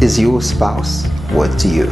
is your spouse worth to you?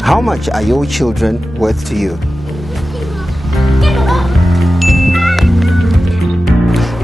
How much are your children worth to you?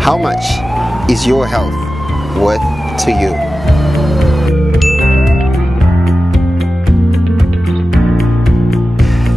How much is your health worth to you?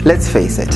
Let's face it,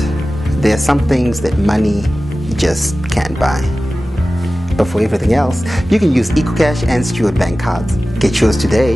there are some things that money just can't buy. But for everything else, you can use EcoCash and Steward Bank cards. Get yours today.